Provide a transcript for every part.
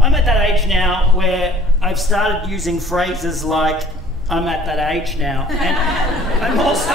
I'm at that age now where I've started using phrases like I'm at that age now. And I'm also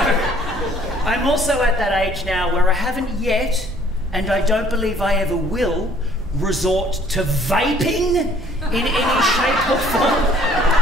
I'm also at that age now where I haven't yet, and I don't believe I ever will, resort to vaping in any shape or form.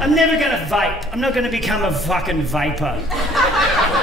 I'm never gonna vape. I'm not gonna become a fucking vaper.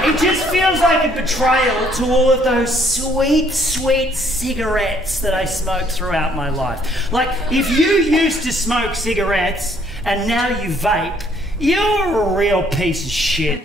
It just feels like a betrayal to all of those sweet, sweet cigarettes that I smoked throughout my life. Like, if you used to smoke cigarettes and now you vape, you're a real piece of shit.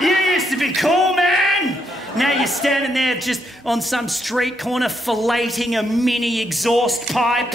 You used to be cool, man. Now you're standing there just on some street corner filleting a mini exhaust pipe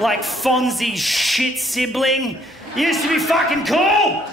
like Fonzie's shit sibling. Used to be fucking cool.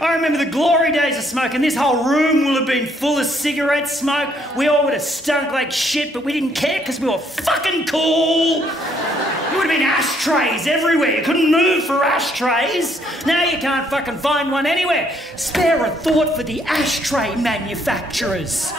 I remember the glory days of smoking. This whole room will have been full of cigarette smoke. We all would have stunk like shit, but we didn't care because we were fucking cool. There would have been ashtrays everywhere. You couldn't move for ashtrays. Now you can't fucking find one anywhere. Spare a thought for the ashtray manufacturers.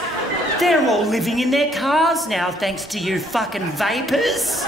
They're all living in their cars now, thanks to you fucking vapers.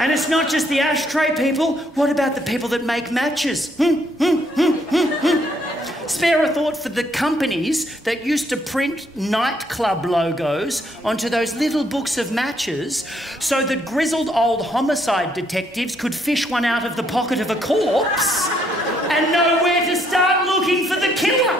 And it's not just the ashtray people. What about the people that make matches? Hmm, hmm, hmm, Spare a thought for the companies that used to print nightclub logos onto those little books of matches so that grizzled old homicide detectives could fish one out of the pocket of a corpse and know where to start looking for the killer.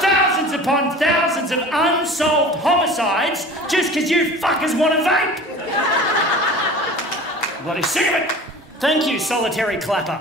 Thousands upon thousands of unsolved homicides just because you fuckers want to vape bloody sick of it. Thank you, solitary clapper.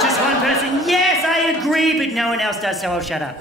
Just one person, yes, I agree, but no one else does, so I'll shut up.